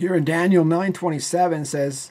Here in Daniel 9:27 says,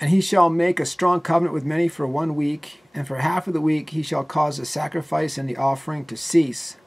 "And he shall make a strong covenant with many for one week, and for half of the week he shall cause the sacrifice and the offering to cease.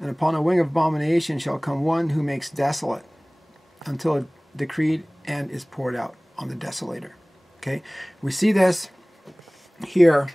And upon a wing of abomination shall come one who makes desolate, until a decreed and is poured out on the desolator." Okay? We see this here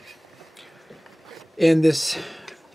in this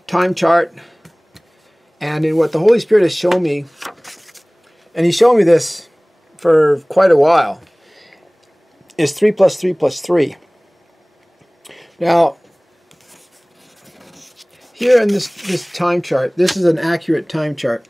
time chart and in what the Holy Spirit has shown me, and He's shown me this for quite a while, is 3 plus 3 plus 3. Now, here in this, this time chart, this is an accurate time chart.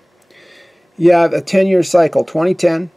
You have a 10-year cycle, 2010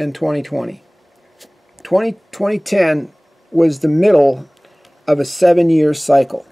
and 2020. 20, 2010 was the middle of a seven-year cycle.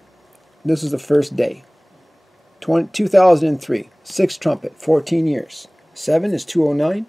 This is the first day. 20, 2003, sixth trumpet, 14 years. Seven is 209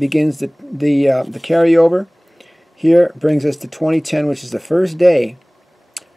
begins the the uh, the carryover. Here brings us to 2010, which is the first day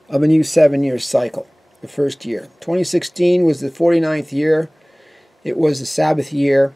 of a new seven-year cycle, the first year. 2016 was the 49th year. It was the Sabbath year.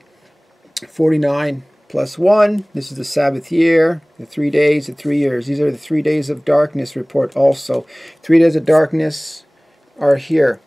49 plus 1, this is the Sabbath year, the three days, the three years. These are the three days of darkness report also. Three days of darkness are here,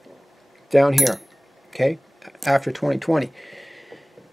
down here, okay, after 2020.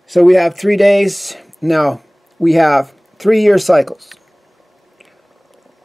So we have three days now, we have three-year cycles.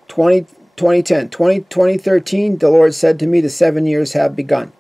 20, 2010, 20, 2013, the Lord said to me, the seven years have begun.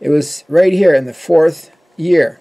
It was right here in the fourth year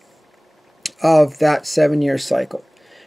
of that seven-year cycle.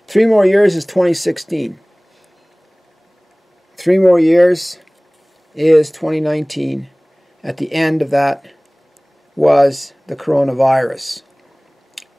Three more years is 2016. Three more years is 2019. At the end of that was the coronavirus.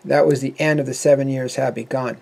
That was the end of the seven years have begun.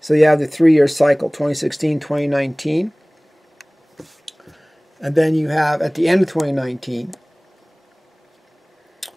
So you have the three-year cycle, 2016, 2019. And then you have at the end of 2019,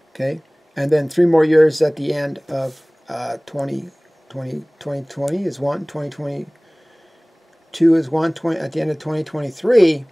okay, and then three more years at the end of uh, 20, 20, 2020 is one, 2022 is one, 20, at the end of 2023,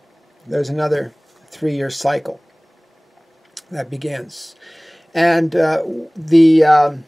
there's another three-year cycle that begins. And uh, the... Um,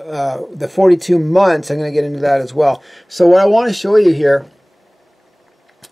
uh, the 42 months, I'm going to get into that as well. So what I want to show you here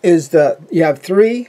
is the, you have 3,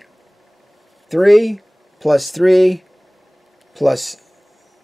3, plus 3, plus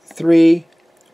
3,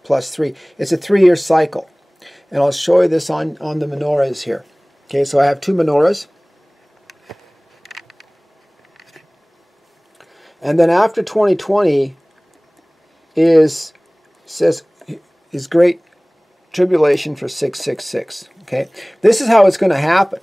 plus 3. It's a three-year cycle. And I'll show you this on, on the menorahs here. Okay, so I have two menorahs. And then after 2020 is says is great tribulation for 666. Okay, this is how it's going to happen.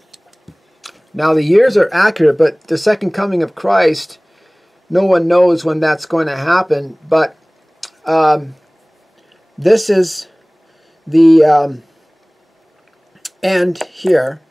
Now the years are accurate, but the second coming of Christ, no one knows when that's going to happen. But um, this is the um, end here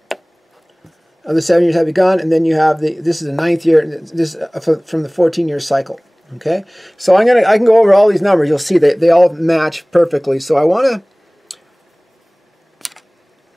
of the seven years have begun, and then you have the this is the ninth year. This uh, from the 14 year cycle. Okay, so I'm gonna I can go over all these numbers. You'll see they they all match perfectly. So I want to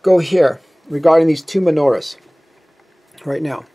go here regarding these two menorahs right now.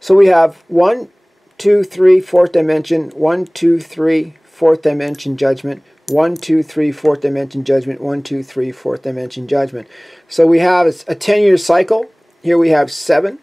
So we have one, two, three, fourth dimension, one, two, three, fourth dimension judgment, one, two, three, fourth dimension judgment, one, two, three, fourth dimension judgment. So we have a 10-year cycle. Here we have seven.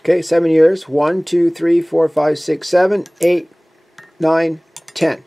Okay, seven years. One, two, three, four, five, six, seven, eight, nine, ten.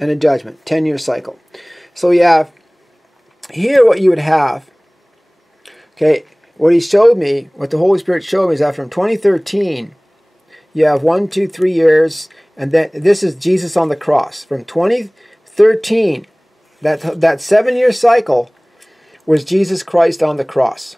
And a judgment. 10-year cycle. So we have here what you would have Okay, what he showed me, what the Holy Spirit showed me is that from 2013, you have one, two, three years, and then this is Jesus on the cross. From 2013, that, that seven-year cycle was Jesus Christ on the cross.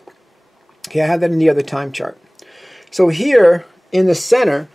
Okay, I have that in the other time chart. So here, in the center,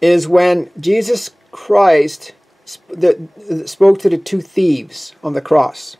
is when Jesus Christ spoke to the two thieves on the cross.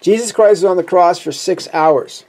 Jesus Christ is on the cross for six hours.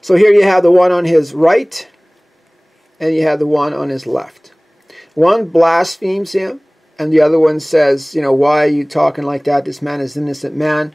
So here you have the one on his right, and you have the one on his left. One blasphemes him, and the other one says, you know, why are you talking like that? This man is an innocent man,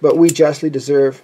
but we justly deserve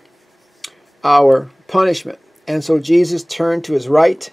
our punishment. And so Jesus turned to his right,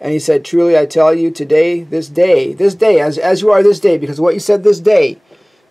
and he said, Truly I tell you, today, this day, this day, as, as you are this day, because what you said this day,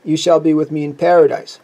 you shall be with me in paradise.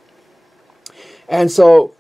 And so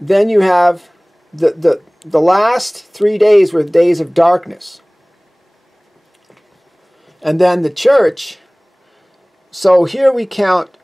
then you have the, the, the last three days were days of darkness. And then the church, so here we count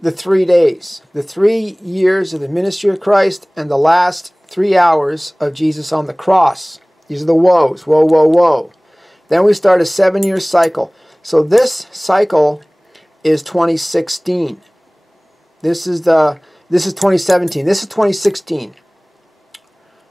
the three days, the three years of the ministry of Christ, and the last three hours of Jesus on the cross. These are the woes. Woe, woe, woe. Then we start a seven year cycle. So this cycle is 2016. This is the this is 2017. This is 2016.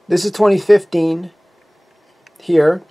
This is 2015 here.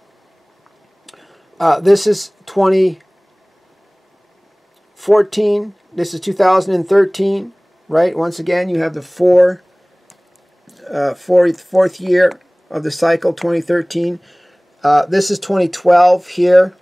Uh, this is 2014. This is 2013, right? Once again, you have the four, uh, fourth, fourth year of the cycle, 2013. Uh, this is 2012 here.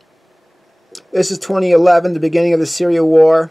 This is 2011, the beginning of the Syria War,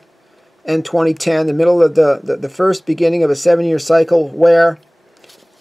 and 2010, the middle of the, the, the first beginning of a seven-year cycle where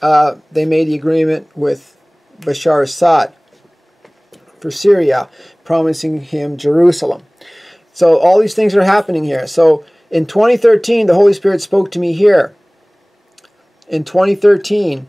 uh, they made the agreement with Bashar Assad for Syria, promising him Jerusalem. So all these things are happening here. So in 2013, the Holy Spirit spoke to me here. In 2013,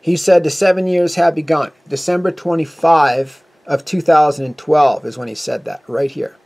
he said the seven years have begun. December 25 of 2012 is when he said that, right here.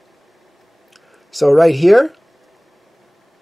So right here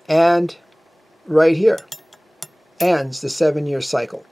and right here ends the seven-year cycle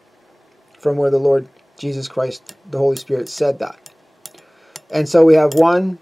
from where the Lord Jesus Christ, the Holy Spirit, said that. And so we have one,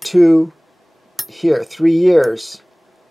two, here, three years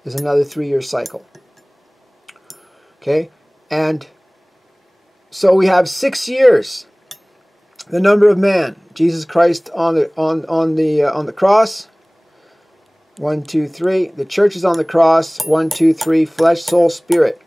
is another three-year cycle. Okay, and so we have six years. The number of man, Jesus Christ on the on on the uh, on the cross. One, two, three. The church is on the cross. One, two, three. Flesh, soul, spirit.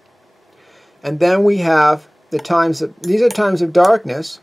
And then we have the times of these are times of darkness.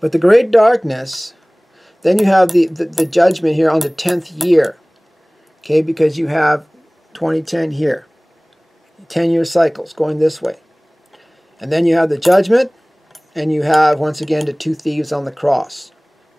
But the great darkness, then you have the, the, the judgment here on the tenth year. Okay, because you have 2010 here. 10 year cycles going this way. And then you have the judgment, and you have, once again, the two thieves on the cross.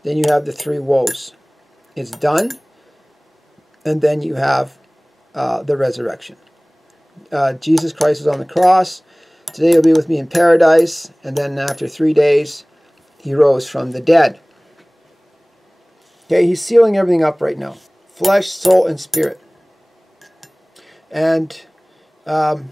Then you have the three woes. It's done, and then you have uh, the resurrection. Uh, Jesus Christ was on the cross. Today he'll be with me in paradise, and then after three days, he rose from the dead. Okay, he's sealing everything up right now flesh, soul, and spirit. And um,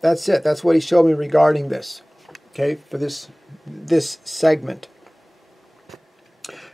that's it. That's what he showed me regarding this. Okay, for this this segment.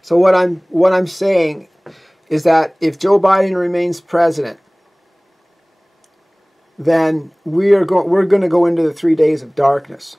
So what I'm what I'm saying is that if Joe Biden remains president, then we are going we're going to go into the 3 days of darkness.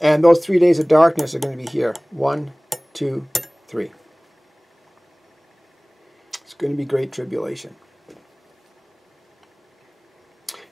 And those 3 days of darkness are going to be here. One, two, three. It's going to be great tribulation.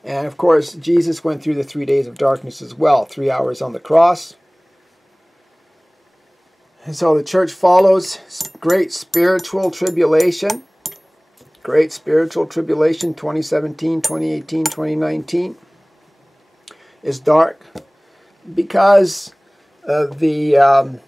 And of course, Jesus went through the three days of darkness as well, three hours on the cross. And so the church follows great spiritual tribulation. Great spiritual tribulation 2017, 2018, 2019 is dark because the um,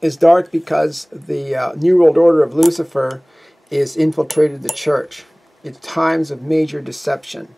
is dark because the uh, New World Order of Lucifer is infiltrated the church. It's times of major deception.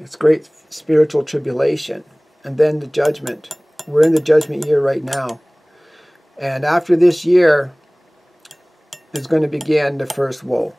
It's great spiritual tribulation. And then the judgment. We're in the judgment year right now. And after this year is going to begin the first woe.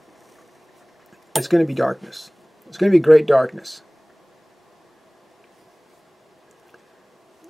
It's going to be darkness. It's going to be great darkness.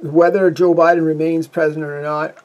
Whether Joe Biden remains president or not,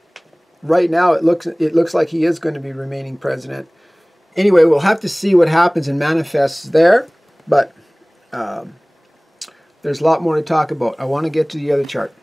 right now it looks it looks like he is going to be remaining president. Anyway, we'll have to see what happens and manifests there. But um, there's a lot more to talk about. I want to get to the other chart.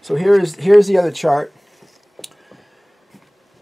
So here's here's the other chart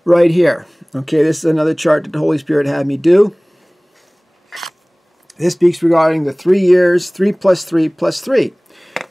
right here. Okay, this is another chart that the Holy Spirit had me do. This speaks regarding the three years, 3 plus 3 plus 3.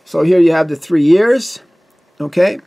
So here you have the three years. Okay,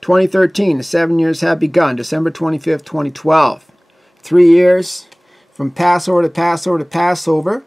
2013, the seven years have begun, December 25th, 2012. Three years from Passover to Passover to Passover.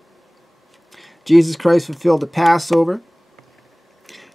Jesus Christ fulfilled the Passover.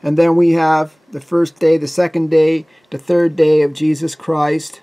And then we have the first day, the second day, the third day of Jesus Christ,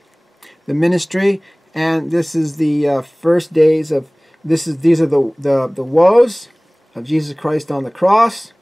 the ministry. And this is the uh, first days of this is these are the, the, the woes of Jesus Christ on the cross.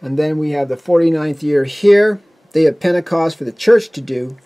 And then we have the 49th year here, day of Pentecost for the church to do.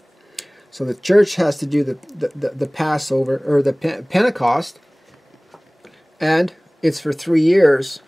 So the church has to do the, the, the, the Passover, or the Pentecost, and it's for three years.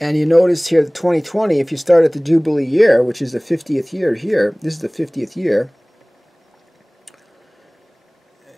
And you notice here, the 2020, if you start at the Jubilee year, which is the 50th year here, this is the 50th year.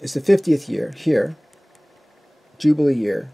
It's the 50th year here, Jubilee year.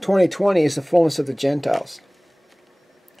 2020 is the fullness of the Gentiles.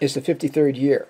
It's the 53rd year.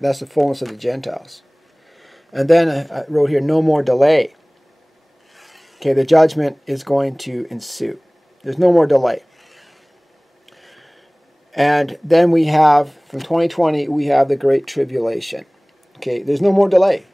That's the fullness of the Gentiles. And then uh, I wrote here, no more delay. Okay, the judgment is going to ensue. There's no more delay. And then we have, from 2020, we have the Great Tribulation. Okay, there's no more delay.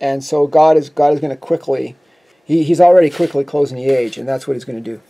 And so God is God is going to quickly, he, He's already quickly closing the age, and that's what He's going to do.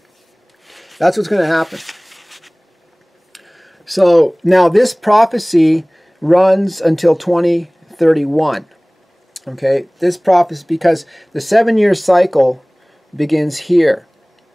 That's what's going to happen. So now this prophecy runs until 2031. Okay, this prophecy, because the seven year cycle begins here.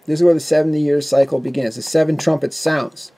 This is where the 70 year cycle begins. The seven trumpets sounds.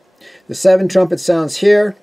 The seven trumpet sounds here,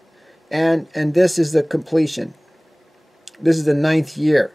and, and this is the completion. This is the ninth year.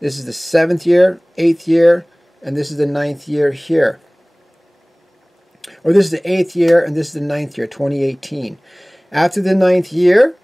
This is the seventh year, eighth year, and this is the ninth year here. Or this is the eighth year, and this is the ninth year, 2018. After the ninth year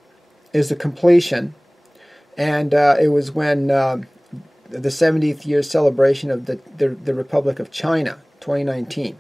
is the completion, and uh, it was when uh, the 70th year celebration of the, the, the Republic of China, 2019.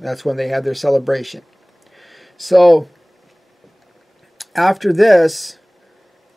That's when they had their celebration. So after this,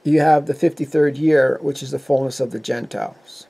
you have the 53rd year, which is the fullness of the Gentiles.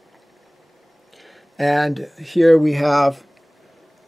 And here we have,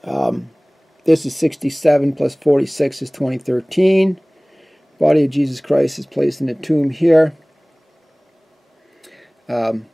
um, this is 67 plus 46 is 2013. Body of Jesus Christ is placed in a tomb here. Um,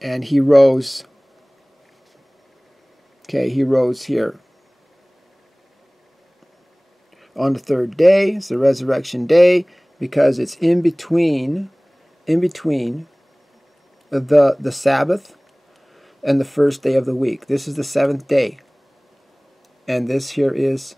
and he rose. Okay, he rose here on the third day. It's the resurrection day because it's in between, in between the the Sabbath and the first day of the week. This is the seventh day, and this here is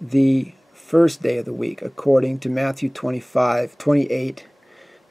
the first day of the week according to Matthew 25, 28,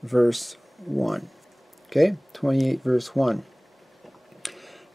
verse 1. Okay, 28 verse 1.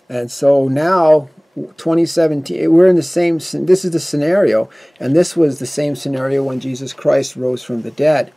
And so now 2017 we're in the same this is the scenario and this was the same scenario when jesus christ rose from the dead.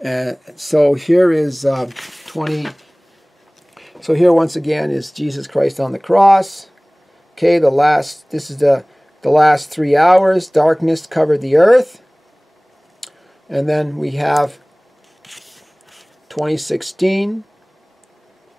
And so here is uh, 20 so here once again is jesus christ on the cross. Okay the last this is the the last three hours darkness covered the earth. And then we have 2016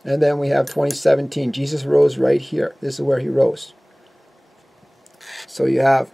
and then we have 2017. Jesus rose right here. This is where he rose. So you have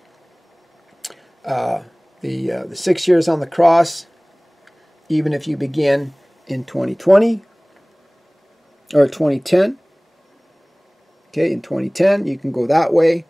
uh, the, uh, the six years on the cross, even if you begin in 2020 or 2010. Okay, in 2010, you can go that way.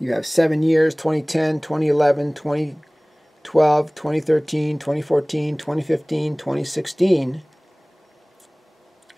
You have seven years 2010, 2011, 2012, 2013, 2014, 2015, 2016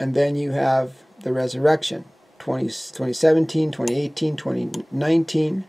and then you have the resurrection 20, 2017 2018 2019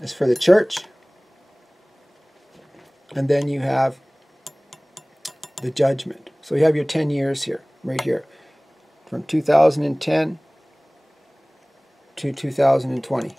is for the church. And then you have the judgment. So you have your 10 years here right here. From 2010 to 2020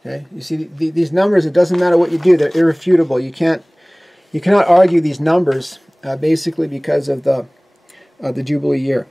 okay? You see the, these numbers it doesn't matter what you do they're irrefutable. You can't you cannot argue these numbers uh, basically because of the uh, the Jubilee year.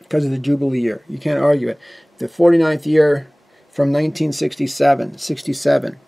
Because of the Jubilee year. You can't argue it. The 49th year from 1967, 67.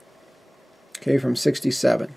Okay, from 67.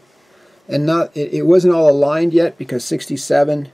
And not it, it wasn't all aligned yet because 67,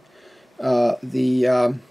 uh, the um,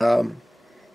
um,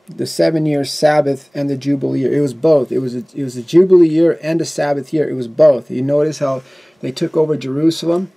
the seven year Sabbath and the Jubilee year. It was both. It was a, it was a Jubilee year and a Sabbath year. It was both. You notice how they took over Jerusalem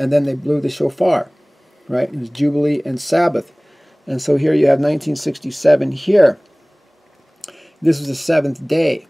and then they blew the shofar, right? It was Jubilee and Sabbath. And so here you have 1967 here. This was the seventh day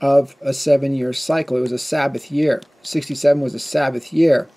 of a seven-year cycle. It was a Sabbath year. 67 was a Sabbath year.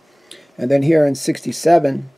And then here in 67,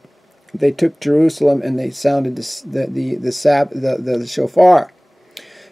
they took Jerusalem and they sounded the, the, the, the, the, the shofar.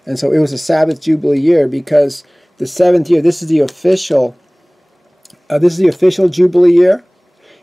And so it was a Sabbath Jubilee year because the seventh year, this is the official, uh, this is the official Jubilee year,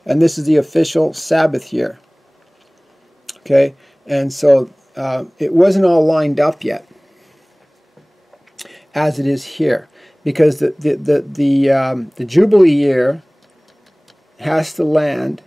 and this is the official Sabbath year. Okay, and so uh, it wasn't all lined up yet, as it is here, because the the the the, um, the Jubilee year has to land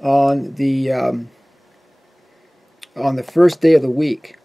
on the um, on the first day of the week.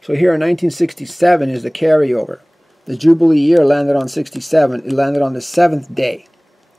So here in 1967 is the carryover. The Jubilee year landed on 67. It landed on the seventh day.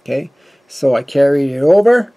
Okay, so I carried it over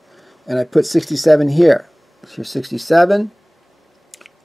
and I put 67 here. So 67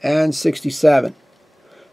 and 67.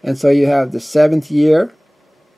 And so you have the seventh year,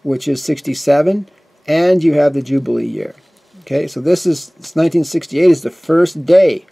which is 67, and you have the Jubilee year. Okay, so this is 1968 is the first day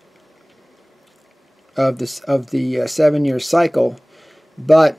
of this of the uh, seven-year cycle, but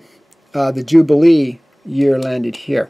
uh, the Jubilee year landed here.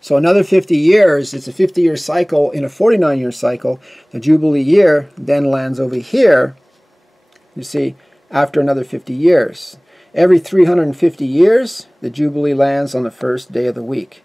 So another 50 years, it's a 50-year cycle in a 49-year cycle. The Jubilee year then lands over here, you see, after another 50 years. Every 350 years, the Jubilee lands on the first day of the week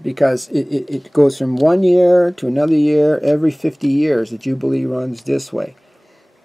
because it, it, it, goes from one year to another year. Every 50 years, the Jubilee runs this way.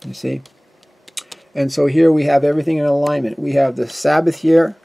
You see? And so here we have everything in alignment. We have the Sabbath year,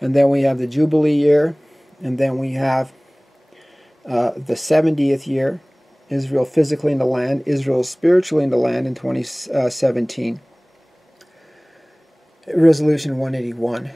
and then we have the Jubilee year, and then we have uh, the 70th year, Israel physically in the land, Israel spiritually in the land in 2017. Resolution 181,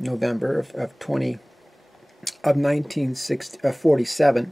November of, of 20 of 1947 uh,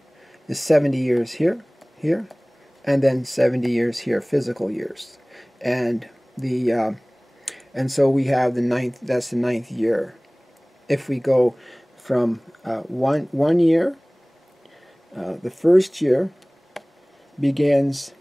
is 70 years here, here, and then 70 years here, physical years, and the uh, and so we have the ninth. That's the ninth year. If we go from uh, one one year, uh, the first year begins.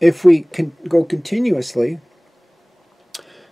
If we can go continuously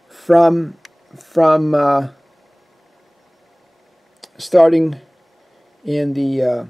from from uh, starting in the uh,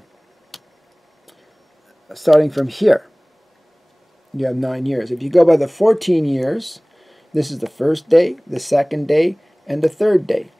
starting from here you have nine years if you go by the 14 years this is the first day the second day and the third day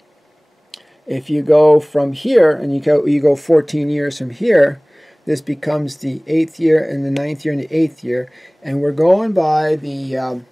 if you go from here and you go you go 14 years from here this becomes the eighth year and the ninth year and the eighth year and we're going by the um,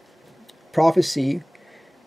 prophecy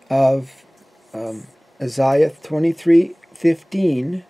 of um, Isaiah 23 15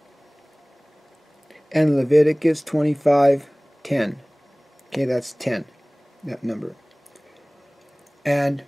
and Leviticus 25 10. Okay, that's 10, that number. And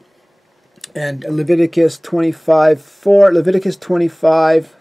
and Leviticus 25 4, Leviticus 25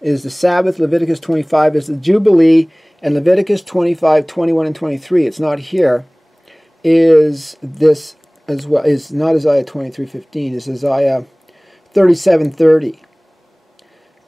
is the Sabbath, Leviticus 25 is the Jubilee, and Leviticus 25, 21, and 23, it's not here, is this as well, is not Isaiah 23, 15, it's Isaiah 37, 30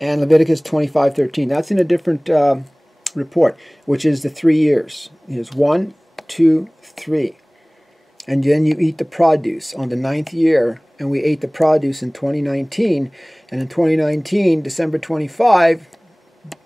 and Leviticus 25:13. That's in a different uh, report, which is the three years. Is one, two, three, and then you eat the produce on the ninth year. And we ate the produce in 2019, and in 2019, December 25,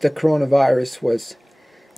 the coronavirus was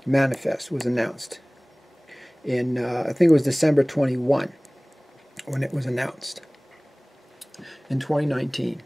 manifest, was announced. In uh, I think it was December 21 when it was announced in 2019.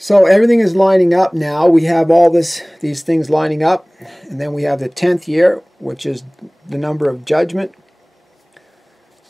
So everything is lining up now. We have all this, these things lining up. And then we have the 10th year, which is the number of judgment.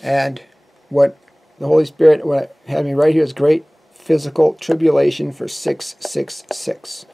And what the Holy Spirit what had me right here is great physical tribulation for 666.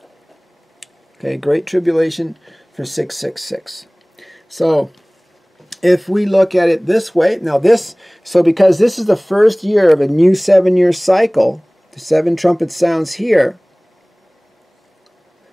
Okay, great tribulation for 666. So if we look at it this way, now this, so because this is the first year of a new seven-year cycle, the seven trumpet sounds here.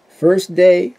First day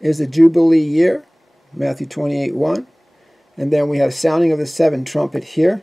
is the Jubilee year, Matthew 28 1. And then we have sounding of the seven trumpet here,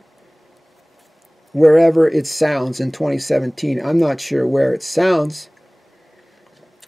wherever it sounds in 2017. I'm not sure where it sounds,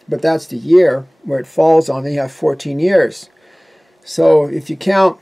but that's the year where it falls on. Then you have 14 years. So if you count,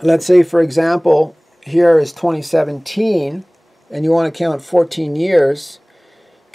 let's say for example, here is 2017, and you want to count 14 years,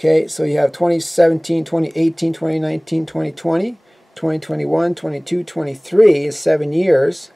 Okay, so you have 2017, 2018, 2019, 2020, 2021, 22, 23 is seven years.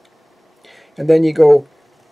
And then you go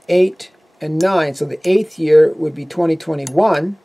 eight and nine. So the eighth year would be 2021,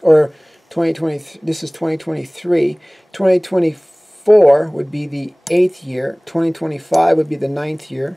or 2020, this is 2023. 2024 would be the eighth year. 2025 would be the ninth year.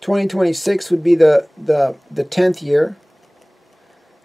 2026 would be the, the, the 10th year.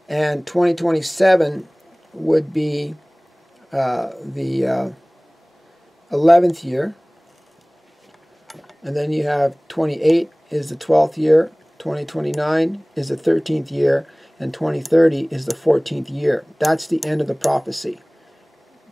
And 2027 would be uh, the uh, 11th year. And then you have 28 is the 12th year, 2029 is the 13th year, and 2030 is the 14th year. That's the end of the prophecy,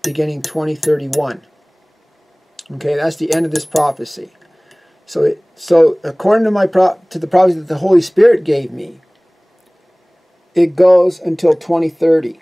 beginning 2031. Okay, that's the end of this prophecy. So, it, so according to my pro, to the prophecy that the Holy Spirit gave me, it goes until 2030.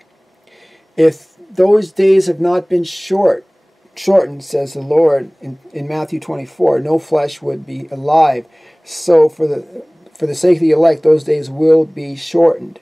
If those days have not been short, shortened, says the Lord in, in Matthew 24, no flesh would be alive. So for the for the sake of the elect, those days will be shortened.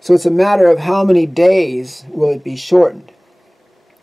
So it's a matter of how many days will it be shortened.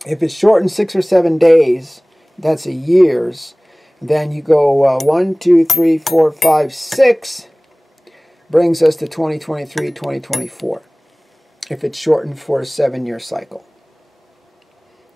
If it's shortened six or seven days, that's a year's, then you go uh, one, two, three, four, five, six, brings us to 2023, 2024. If it's shortened for a seven-year cycle.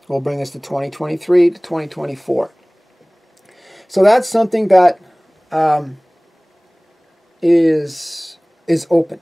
Will bring us to 2023 to 2024. So that's something that um, is is open.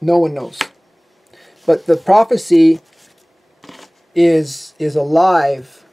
No one knows. But the prophecy is is alive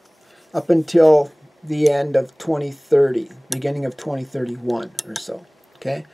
up until the end of 2030, beginning of 2031 or so. Okay.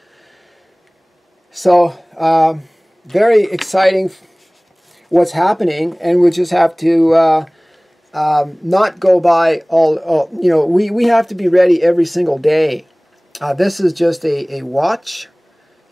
So um, very exciting what's happening, and we just have to uh, um, not go by all, all. You know, we we have to be ready every single day. Uh, this is just a, a watch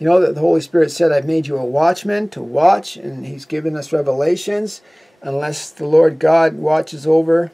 you know that the Holy Spirit said, I've made you a watchman to watch, and He's given us revelations. Unless the Lord God watches over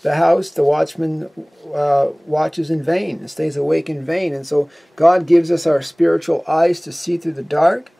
the house, the watchman uh, watches in vain and stays awake in vain. And so God gives us our spiritual eyes to see through the dark.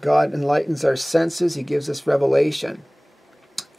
God enlightens our senses. He gives us revelation.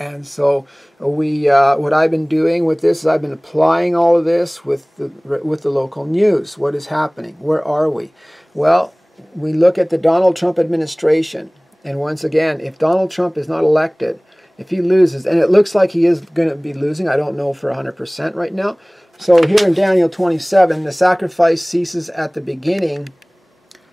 And so we, uh, what I've been doing with this is I've been applying all of this with the with the local news. What is happening? Where are we? Well, we look at the Donald Trump administration, and once again, if Donald Trump is not elected, if he loses, and it looks like he is going to be losing, I don't know for 100% right now. So here in Daniel 27, the sacrifice ceases at the beginning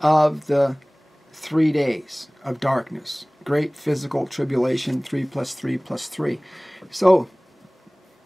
of the three days of darkness. Great physical tribulation, 3 plus 3 plus 3. So,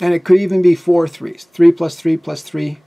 and it could even be four threes. 3 plus 3 plus 3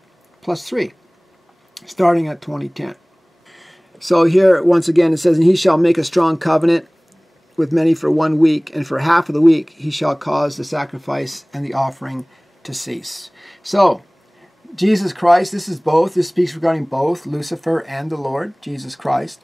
plus 3, starting at 2010. So here, once again, it says, And he shall make a strong covenant with many for one week, and for half of the week he shall cause the sacrifice and the offering to cease. So, Jesus Christ, this is both. This speaks regarding both Lucifer and the Lord, Jesus Christ.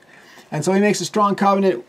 And so he makes a strong covenant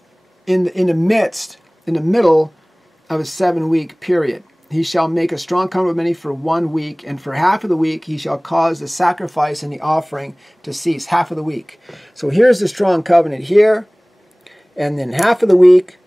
in the, in the midst, in the middle of a seven week period. He shall make a strong covenant for one week, and for half of the week he shall cause the sacrifice and the offering to cease. Half of the week. So here's the strong covenant here, and then half of the week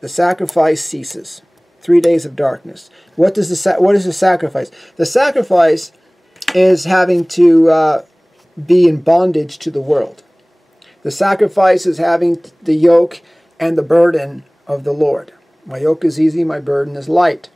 the sacrifice ceases. Three days of darkness. What does the what is the sacrifice? The sacrifice is having to uh, be in bondage to the world. The sacrifice is having the yoke and the burden of the Lord. My yoke is easy, my burden is light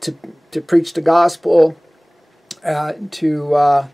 to, to preach the gospel, uh, to uh,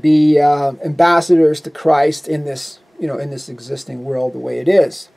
be uh, ambassadors to Christ in this, you know, in this existing world the way it is,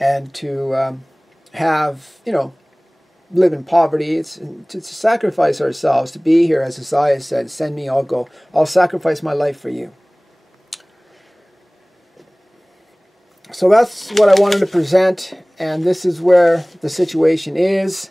and to um, have, you know, live in poverty. It's to, to, sacrifice ourselves to be here, as Isaiah said, "Send me, I'll go. I'll sacrifice my life for you." So that's what I wanted to present, and this is where the situation is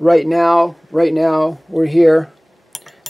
right now, right now, we're here.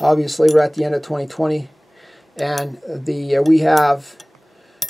Obviously, we're at the end of 2020, and the uh, we have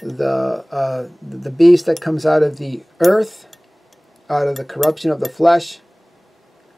the uh, the beast that comes out of the earth, out of the corruption of the flesh,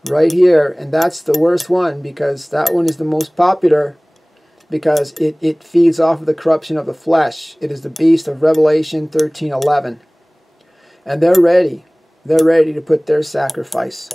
right here, and that's the worst one because that one is the most popular because it, it feeds off of the corruption of the flesh. It is the beast of Revelation 13:11. And they're ready. They're ready to put their sacrifice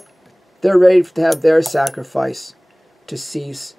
they're ready to have their sacrifice to cease.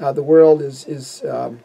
Uh, the world is is um,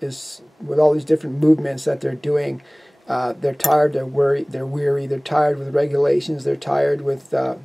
is with all these different movements that they're doing. Uh, they're tired. They're worried. They're weary. They're tired with regulations. They're tired with uh,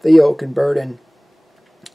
the yoke and burden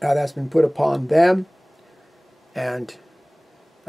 uh, that's been put upon them, and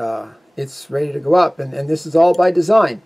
uh, it's ready to go up. And, and this is all by design.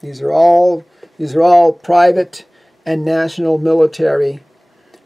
These are all these are all private and national military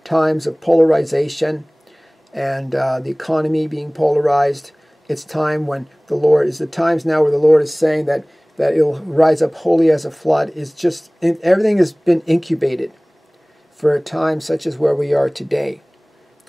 times of polarization and uh, the economy being polarized. It's time when the Lord is the times now where the Lord is saying that that it'll rise up holy as a flood. Is just everything has been incubated for a time such as where we are today,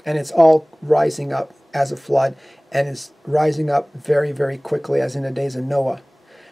and it's all rising up as a flood, and is rising up very very quickly, as in the days of Noah.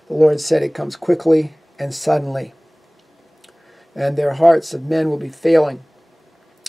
The Lord said it comes quickly and suddenly, and their hearts of men will be failing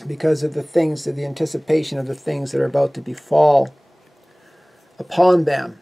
because of the things, of the anticipation of the things that are about to befall upon them.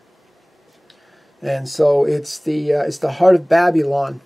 And so it's the uh, it's the heart of Babylon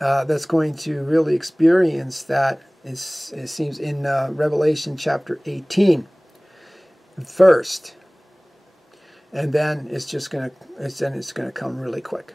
uh, that's going to really experience that. It's, it seems in uh, Revelation chapter 18 first, and then it's just gonna it's then it's gonna come really quick.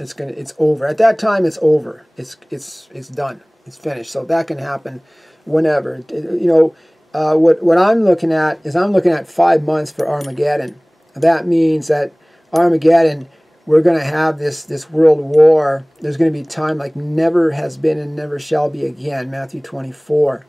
It's gonna it's over at that time. It's over. It's it's it's done it's finished. So that can happen whenever. You know, uh, what what I'm looking at is I'm looking at five months for Armageddon. That means that Armageddon, we're going to have this this world war. There's going to be time like never has been and never shall be again. Matthew 24.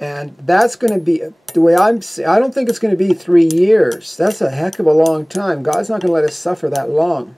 And that's going to be the way I'm. I don't think it's going to be three years. That's a heck of a long time. God's not going to let us suffer that long.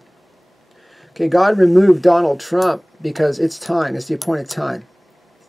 Okay, God removed Donald Trump because it's time. It's the appointed time.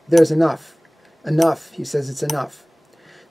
There's enough. Enough. He says it's enough.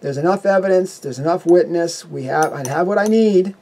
There's enough evidence. There's enough witness. We have. I have what I need.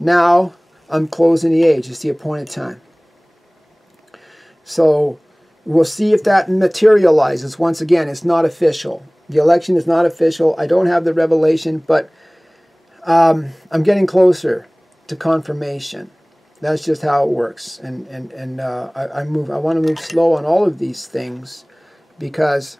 Now I'm closing the age. It's the appointed time. So we'll see if that materializes. Once again, it's not official. The election is not official. I don't have the revelation, but um, I'm getting closer to confirmation that's just how it works. And and and uh, I, I, move. I want to move slow on all of these things because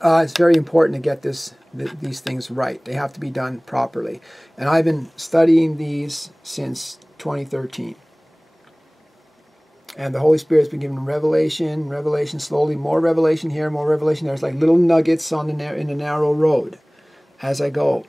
uh, it's very important to get this th these things right. They have to be done properly. And I've been studying these since 2013. And the Holy Spirit's been given revelation, revelation slowly, more revelation here, more revelation. There's like little nuggets on the in the narrow road as I go.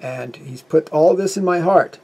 And He's put all this in my heart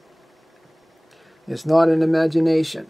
it's not an imagination.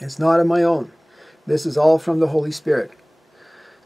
It's not of my own. This is all from the Holy Spirit.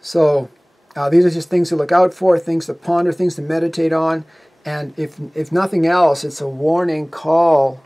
So uh, these are just things to look out for, things to ponder, things to meditate on. And if, if nothing else, it's a warning call.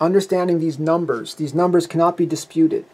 Understanding these numbers. These numbers cannot be disputed.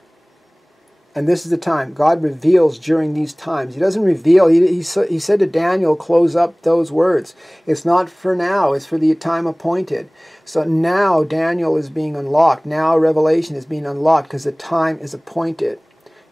And this is the time. God reveals during these times. He doesn't reveal. He, he, he said to Daniel, close up those words. It's not for now. It's for the time appointed. So now Daniel is being unlocked. Now Revelation is being unlocked because the time is appointed.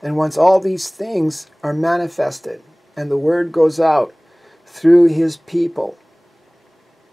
And once all these things are manifested and the word goes out through his people,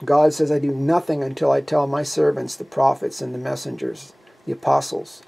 God says, I do nothing until I tell my servants, the prophets and the messengers, the apostles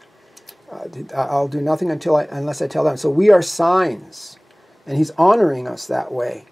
uh, I'll do nothing until I, unless I tell them. So we are signs, and He's honoring us that way.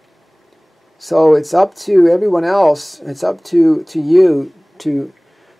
So it's up to everyone else. It's up to to you to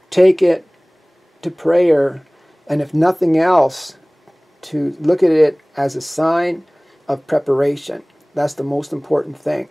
take it to prayer, and if nothing else, to look at it as a sign of preparation. That's the most important thing.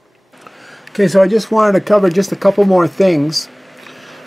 Okay, so I just wanted to cover just a couple more things.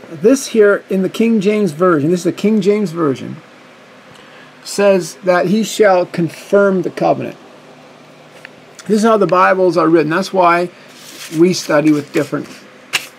This here in the King James Version, this is the King James Version says that he shall confirm the covenant. This is how the Bibles are written. That's why we study with different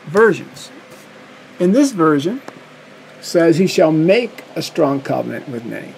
versions. In this version, says he shall make a strong covenant with many.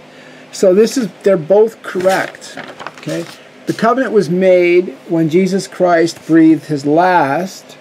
So this is they're both correct. Okay? The covenant was made when Jesus Christ breathed his last,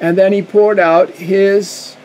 and then he poured out his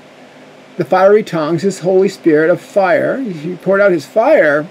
the fiery tongues, his Holy Spirit of fire. He poured out his fire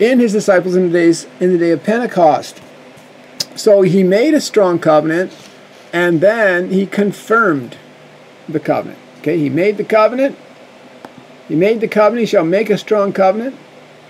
in his disciples in the days in the day of Pentecost. So he made a strong covenant and then he confirmed the covenant. Okay, he made the covenant. He made the covenant, he shall make a strong covenant,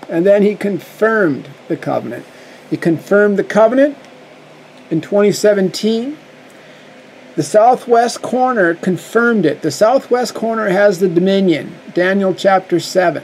and then he confirmed the covenant. He confirmed the covenant in 2017. The southwest corner confirmed it. The southwest corner has the dominion, Daniel chapter 7.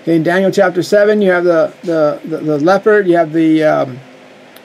Okay, in Daniel chapter 7, you have the, the, the, the leopard, you have the, um,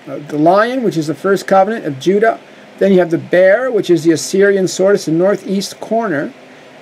uh, the lion, which is the first covenant of Judah. Then you have the bear, which is the Assyrian sword, it's the northeast corner.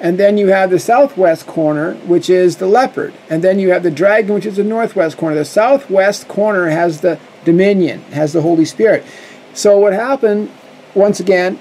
And then you have the southwest corner, which is the leopard. And then you have the dragon, which is the northwest corner. The southwest corner has the dominion, has the Holy Spirit. So what happened, once again,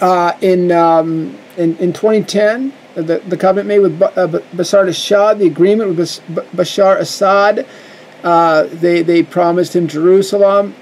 uh, in, um, in, in 2010, the, the covenant made with uh, Bashar Assad, the agreement with Bashar Assad, uh, they, they promised him Jerusalem,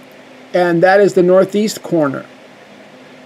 and that is the northeast corner.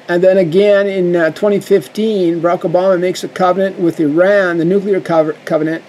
And then again in uh, 2015, Barack Obama makes a covenant with Iran, the nuclear co covenant,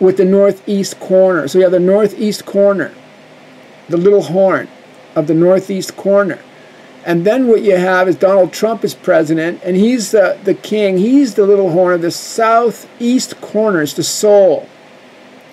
with the northeast corner. So you have the northeast corner, the little horn of the northeast corner. And then what you have is Donald Trump is president, and he's the, the king. He's the little horn of the southeast corner. It's the soul.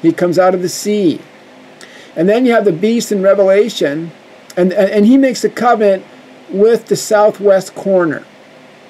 He comes out of the sea. And then you have the beast in Revelation, and, and, and he makes a covenant with the southwest corner.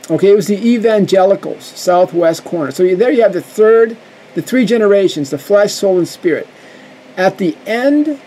Okay, it was the evangelicals, southwest corner. So there you have the third, the three generations, the flesh, soul, and spirit. At the end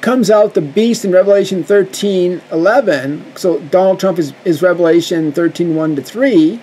comes out the beast in Revelation 13, 11. So Donald Trump is, is Revelation 13, 1 to 3.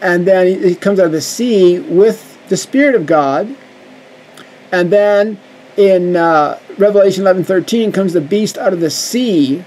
And then he, comes out of the sea with the Spirit of God. And then in uh, Revelation 11, 13 comes the beast out of the sea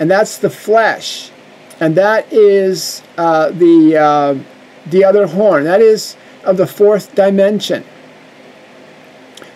and that's the flesh, and that is uh, the uh, the other horn. That is of the fourth dimension.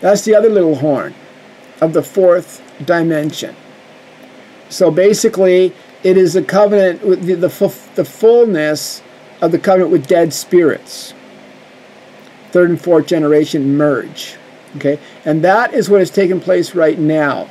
That's the other little horn of the fourth dimension. So basically, it is a covenant with the, the, the fullness of the covenant with dead spirits. Third and fourth generation merge. Okay, and that is what is taking place right now.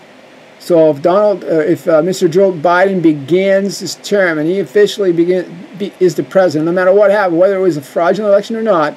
So if Donald, uh, if uh, Mr. Joe Biden begins his term and he officially begin, be, is the president, no matter what happened, whether it was a fraudulent election or not,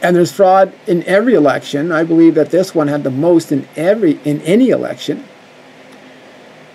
and there's fraud in every election, I believe that this one had the most in every in any election.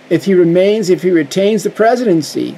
If he remains, if he retains the presidency,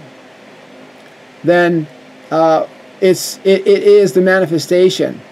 then uh, it's it, it is the manifestation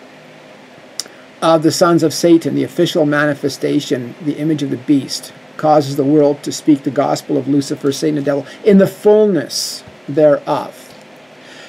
of the sons of Satan, the official manifestation, the image of the beast, causes the world to speak the gospel of Lucifer, Satan, the devil, in the fullness thereof.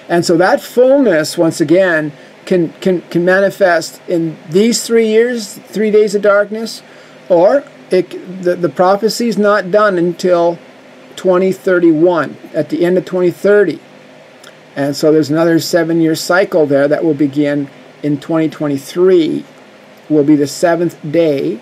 And so that fullness, once again, can, can, can manifest in these three years, three days of darkness, or it, the, the prophecy is not done until 2031, at the end of 2030. And so there's another seven year cycle there that will begin in 2023 will be the seventh day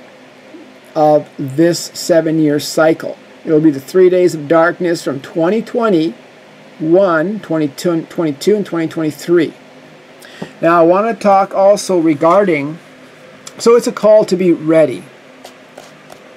of this seven year cycle. It will be the three days of darkness from 2021, 22, 22 and 2023. Now, I want to talk also regarding, so it's a call to be ready.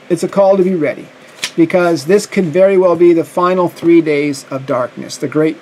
It's a call to be ready because this could very well be the final three days of darkness, the great,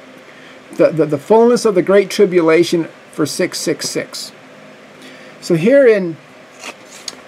the, the, the fullness of the great tribulation for 666. So here in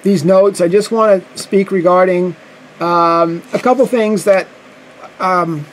these notes, I just want to speak regarding um, a couple things that um,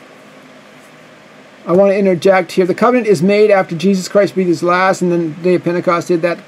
I want to interject here. The covenant is made after Jesus Christ breathed his last, and then the day of Pentecost did that.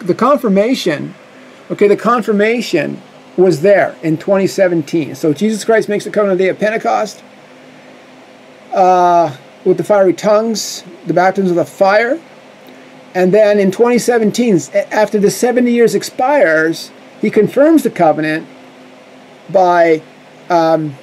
the confirmation, okay, the confirmation was there in 2017. So Jesus Christ makes the covenant on the day of Pentecost uh, with the fiery tongues, the baptisms of the fire. And then in 2017, after the 70 years expires, he confirms the covenant by um,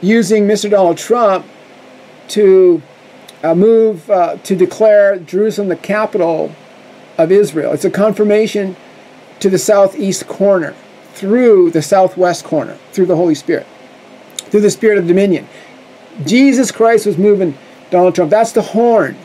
using Mr. Donald Trump to uh, move uh, to declare Jerusalem the capital of Israel. It's a confirmation to the southeast corner through the southwest corner, through the Holy Spirit, through the Spirit of dominion. Jesus Christ was moving Donald Trump. That's the horn,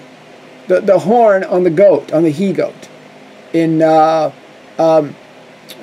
the, the horn on the goat, on the he goat. In uh, um,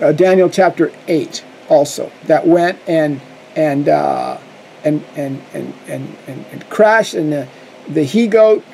uh, Daniel chapter 8 also that went and and uh, and, and, and, and, and, and crashed and the, the he goat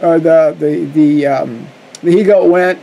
or the the the, um, the he goat went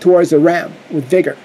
towards the ram with vigor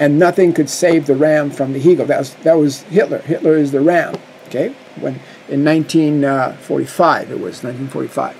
and nothing could save the ram from the he goat. That was that was Hitler. Hitler is the ram okay? When in 1945 it was 1945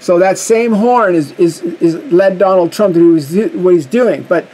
so that same horn is is, is led Donald Trump to do what he's doing but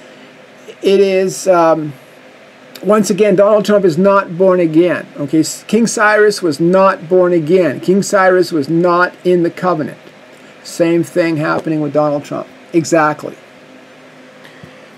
it is um, once again Donald Trump is not born again. Okay, King Cyrus was not born again. King Cyrus was not in the covenant. Same thing happening with Donald Trump. Exactly.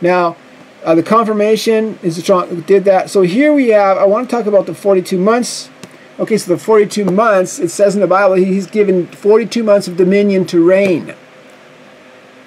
Now, uh, the confirmation is Trump did that. So here we have. I want to talk about the 42 months. Okay, so the 42 months. It says in the Bible he's given 42 months of dominion to reign.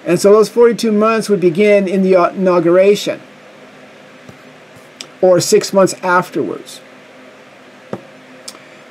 And so those 42 months would begin in the inauguration or six months afterwards.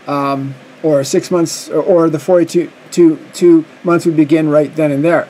Um, or six months, or, the 42 two, two months would begin right then and there.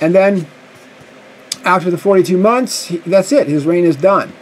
And then after the 42 months, he, that's it. His reign is done.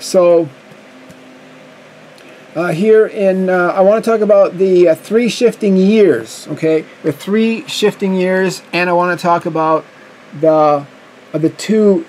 So uh, here in, uh, I want to talk about the uh, three shifting years, okay? The three shifting years, and I want to talk about the, uh, the two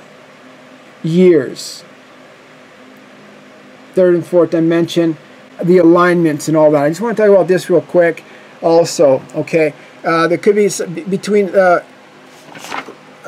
years. Third and fourth dimension, the alignments and all that. I just want to talk about this real quick also, okay? Uh, there could be, between uh,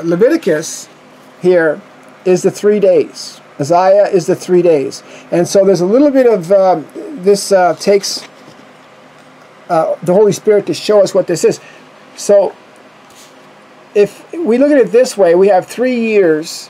Leviticus here is the three days. Isaiah is the three days. And so there's a little bit of um, this uh, takes uh, the Holy Spirit to show us what this is. So if we look at it this way, we have three years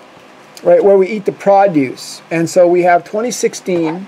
right where we eat the produce. And so we have 2016.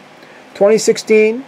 2016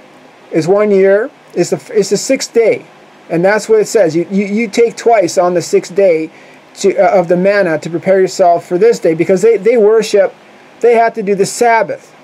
is one year. It's the, it's the sixth day. And that's what it says. You, you, you take twice on the sixth day to, uh, of the manna to prepare yourself for this day because they, they worship, they had to do the Sabbath.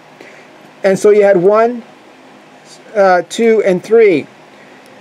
And so you had one, uh, two, and three.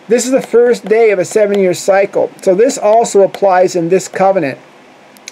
This is the first day of a seven year cycle. So this also applies in this covenant.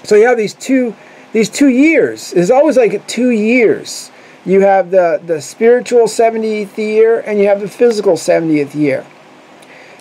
So you have these two these two years. It's always like two years. You have the, the spiritual 70th year and you have the physical 70th year.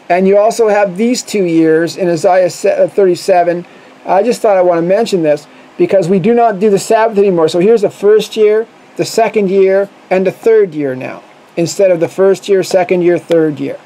And you also have these two years in Isaiah uh, 37. I just thought I want to mention this because we do not do the Sabbath anymore. So here's the first year, the second year, and the third year now instead of the first year, second year, third year.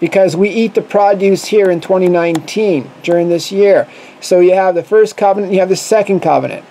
Because we eat the produce here in 2019 during this year. So you have the first covenant, you have the second covenant.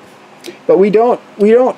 But we don't, we don't,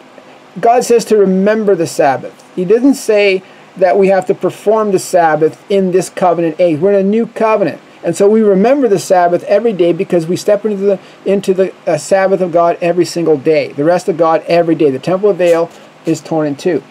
God says to remember the Sabbath. He doesn't say that we have to perform the Sabbath in this covenant age. We're in a new covenant. And so we remember the Sabbath every day because we step into the into the uh, Sabbath of God every single day. The rest of God every day. The temple of veil is torn in two.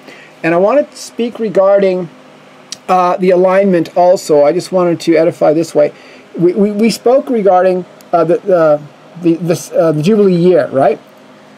And I want to speak regarding uh, the alignment also. I just wanted to edify this way. We, we, we spoke regarding uh, the, uh, the, uh, the Jubilee year, right?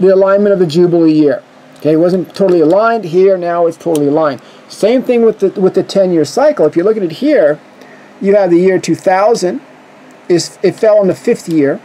The alignment of the Jubilee year. Okay, it wasn't totally aligned. Here, now it's totally aligned. Same thing with the, with the 10-year cycle. If you look at it here, you have the year 2000. Is It fell in the fifth year.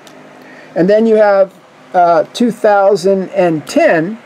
And then you have uh, 2010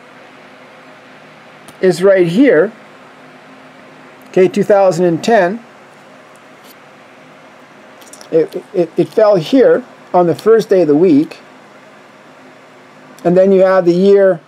is right here. Okay, 2010. It, it, it fell here on the first day of the week. And then you have the year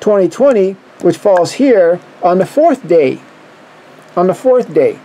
2020, which falls here on the fourth day. On the fourth day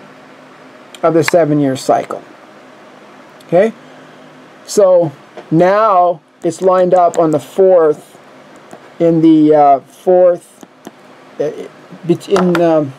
of the seven-year cycle. Okay? So now it's lined up on the fourth in the uh, fourth in um,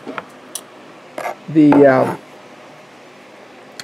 the uh,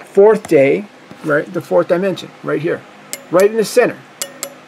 fourth day, right, the fourth dimension, right here, right in the center,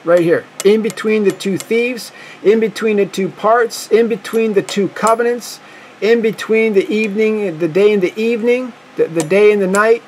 right here, in between the two thieves, in between the two parts, in between the two covenants, in between the evening, the day and the evening, the, the day and the night,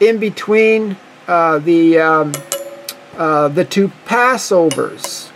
in between uh, the um, uh, the two Passovers,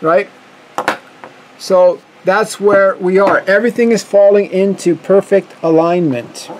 right? So that's where we are. Everything is falling into perfect alignment.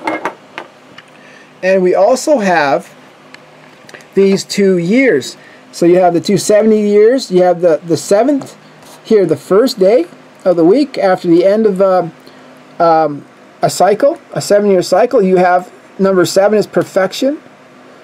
And we also have these two years. So you have the 270 years. You have the, the seventh here, the first day of the week after the end of uh, um, a cycle, a seven-year cycle. You have number seven is perfection.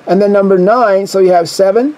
And then number nine, so you have seven.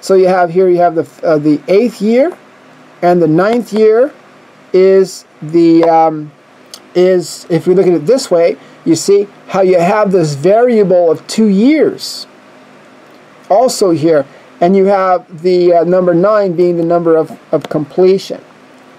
So you have here, you have the, uh, the eighth year and the ninth year is the um, is if we look at it this way, you see how you have this variable of two years. Also here, And you have the uh, number 9 being the number of, of completion.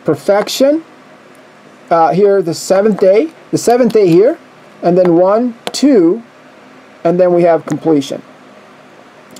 Perfection, uh, here the seventh day, the seventh day here, and then 1, 2, and then we have completion.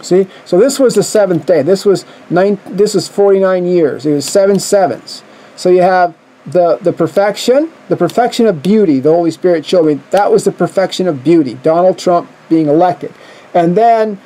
See, so this was the seventh day. This was nine. This was 49 years. It was seven sevens. So you have the the perfection, the perfection of beauty. The Holy Spirit showed me that was the perfection of beauty. Donald Trump being elected, and then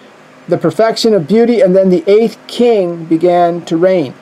the perfection of beauty, and then the eighth king began to reign.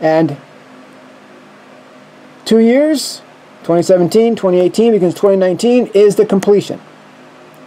And two years, 2017, 2018, because 2019 is the completion.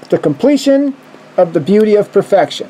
The completion of the beauty of perfection.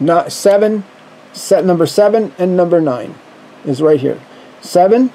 Not seven, set number seven and number nine is right here. Seven,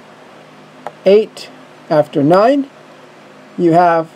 eight, after nine, you have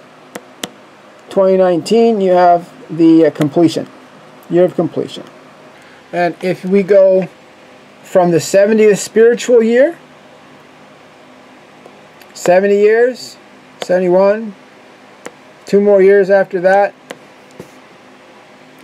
2019, you have the uh, completion, year of completion. And if we go from the 70th spiritual year, 70 years, 71, two more years after that,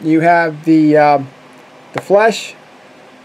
you have the, um, the flesh,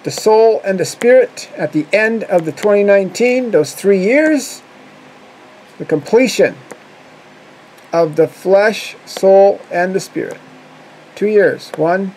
the soul, and the spirit at the end of the 2019, those three years, the completion of the flesh, soul, and the spirit. Two years. One,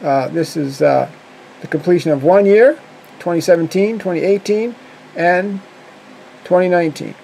uh, this is uh, the completion of one year, 2017, 2018, and 2019.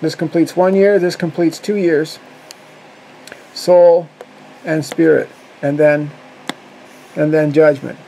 This completes one year, this completes two years. Soul, and spirit and then and then judgment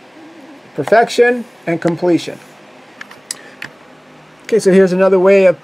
perfection and completion. Okay so here's another way of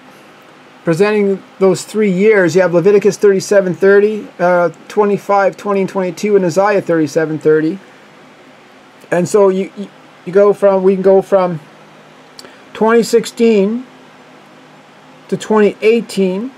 presenting those three years. You have Leviticus 37 30 uh, 25 20 and 22 and Isaiah 37 30 and so you, you go from we can go from 2016 to 2018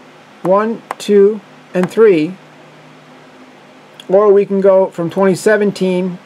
1 2 and 3 or we can go from 2017,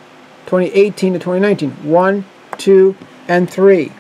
2018 to 2019. 1, 2, and 3.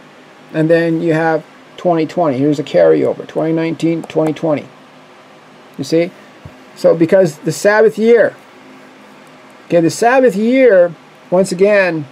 And then you have 2020. Here's a carryover. 2019, 2020. You see? So because the Sabbath year, okay, the Sabbath year, once again,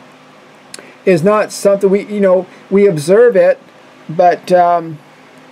is not something we, you know, we observe it, but um,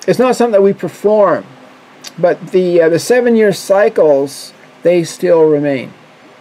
it's not something that we perform. But the uh, the seven year cycles, they still remain.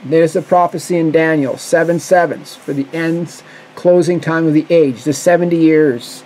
There's the prophecy in Daniel, seven sevens for the ends, closing time of the age, the 70 years,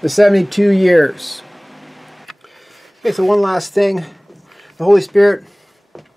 the 72 years. Okay, so one last thing. The Holy Spirit,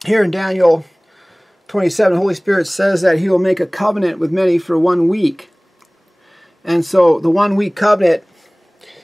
here in Daniel 27, the Holy Spirit says that he will make a covenant with many for one week. And so the one week covenant,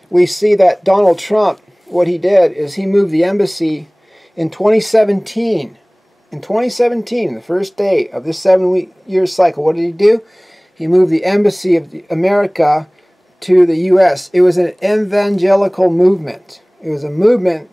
we see that Donald Trump, what he did is he moved the embassy in 2017 in 2017, the first day of this seven week year cycle, what did he do? He moved the embassy of America to the U.S. It was an evangelical movement. It was a movement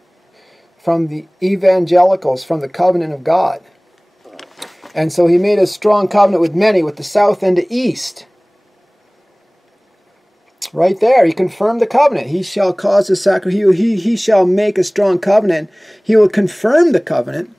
from the evangelicals, from the covenant of God. And so he made a strong covenant with many, with the south and the east. Right there, he confirmed the covenant. He shall cause the sacrifice. He, he, he shall make a strong covenant. He will confirm the covenant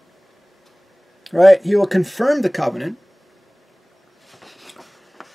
right? He will confirm the covenant.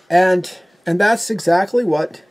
And and that's exactly what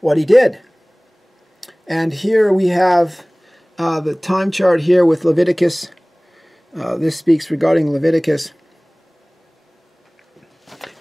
what he did. And here we have uh, the time chart here with Leviticus. Uh, this speaks regarding Leviticus.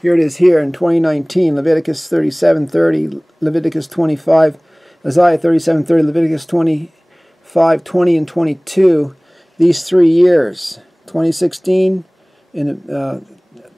Here it is here in 2019, Leviticus 37:30, Leviticus 25, Isaiah 37:30, Leviticus 25, 20, and 22. These three years 2016, in uh,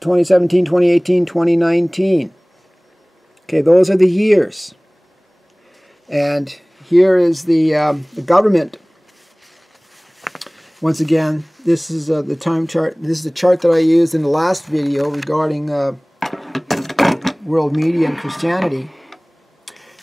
2017, 2018, 2019. Okay, those are the years. And here is the, um, the government. Once again, this is uh, the time chart. This is the chart that I used in the last video regarding uh, world media and Christianity.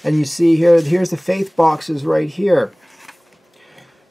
And you see here, here's the faith boxes right here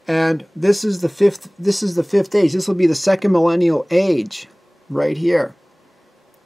and this is the fifth this is the fifth age this will be the second millennial age right here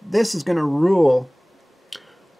this is going to rule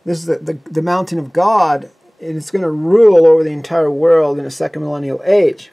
this is the, the, the mountain of God and it's going to rule over the entire world in a second millennial age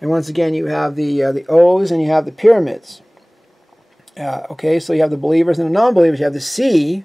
and once again you have the uh, the O's and you have the pyramids Uh, okay, so you have the believers and the non-believers. You have the sea.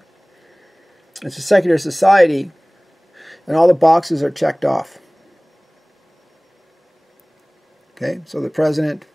It's a secular society, and all the boxes are checked off. Okay, so the president,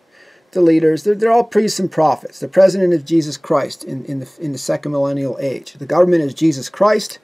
the leaders, they're, they're all priests and prophets. The president is Jesus Christ in, in, the, in the second millennial age. The government is Jesus Christ,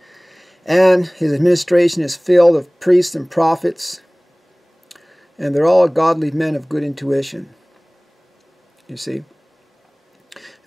and his administration is filled of priests and prophets, and they're all godly men of good intuition. You see?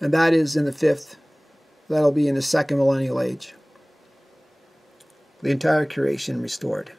And that is in the fifth, that'll be in the second millennial age. The entire creation restored.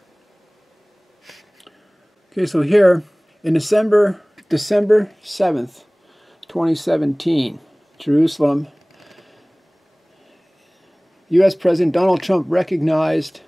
Okay, so here in December December 7th, 2017, Jerusalem, US President Donald Trump recognized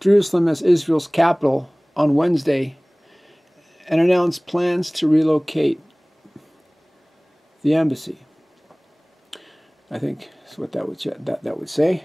Jerusalem as Israel's capital on Wednesday and announced plans to relocate the embassy. I think that's what that would that, that would say.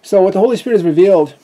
So what the Holy Spirit has revealed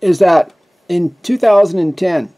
is that in 2010,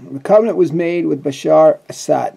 the covenant was made with Bashar Assad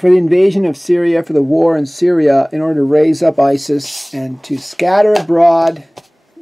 for the invasion of Syria, for the war in Syria, in order to raise up ISIS and to scatter abroad,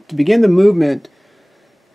to begin the movement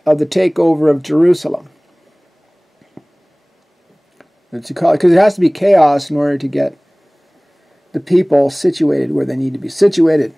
of the takeover of Jerusalem. Because it has to be chaos in order to get the people situated where they need to be situated.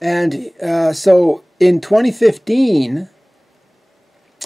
And uh, so in 2015,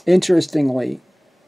interestingly,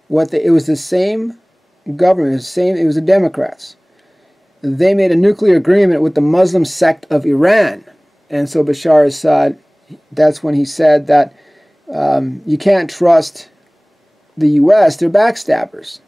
what the, it was the same government, it was the same, it was the Democrats. They made a nuclear agreement with the Muslim sect of Iran, and so Bashar Assad, that's when he said that um, you can't trust the U.S. They're backstabbers,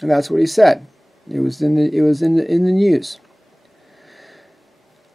and that's what he said. It was in the it was in the in the news.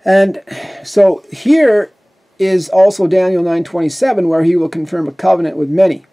And so here is also Daniel 9:27 where he will confirm a covenant with many.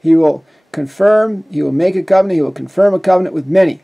He will confirm, he will make a covenant, he will confirm a covenant with many.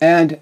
And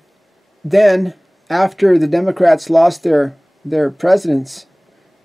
then after the Democrats lost their their presidents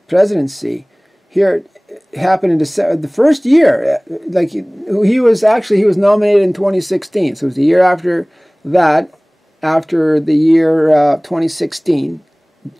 presidency, here it happened in December, the first year, like he was actually he was nominated in 2016, so it was the year after that, after the year uh, 2016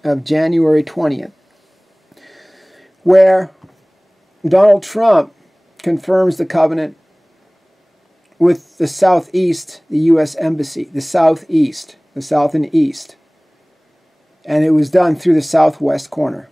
of January 20th, where Donald Trump confirms the covenant with the Southeast, the U.S. Embassy, the Southeast, the South and East. And it was done through the southwest corner.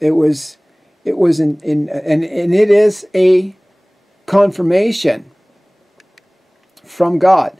It was, it was in, in and, and it is a confirmation from God.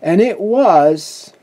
And it was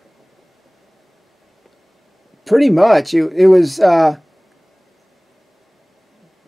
pretty much, it, it was, uh,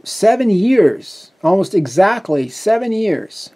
seven years, almost exactly seven years,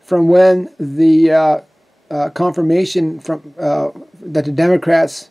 from when the uh, uh, confirmation from uh, that the Democrats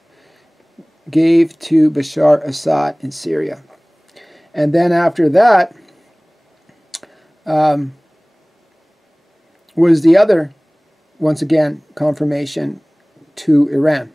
gave to Bashar Assad in Syria, and then after that um, was the other, once again, confirmation to Iran.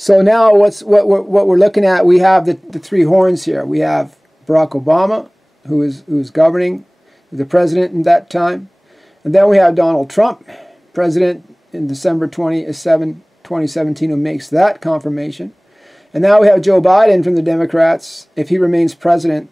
So now what's what we're, what we're looking at, we have the, the three horns here. We have Barack Obama, who is who's governing, the president in that time. And then we have Donald Trump, president in December 27, 2017, who makes that confirmation. And now we have Joe Biden from the Democrats. If he remains president,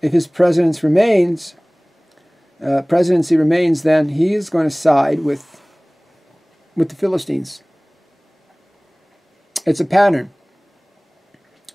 if his presidency remains, uh, presidency remains, then he is going to side with with the Philistines. It's a pattern.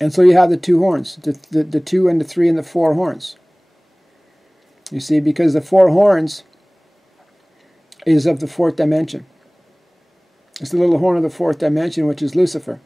And so you have the two horns, the, the, the two and the three and the four horns. You see, because the four horns is of the fourth dimension. It's the little horn of the fourth dimension, which is Lucifer,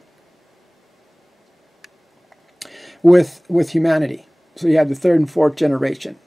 with, with humanity. So you have the third and fourth generation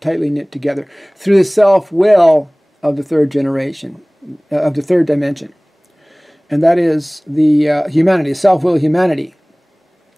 tightly knit together through the self-will of the third generation, uh, of the third dimension and that is the uh, humanity, self-will humanity,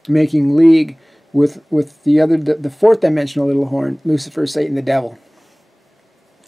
making league with with the other, the, the, fourth dimensional little horn, Lucifer, Satan, the devil.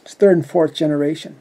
It's third and fourth generation.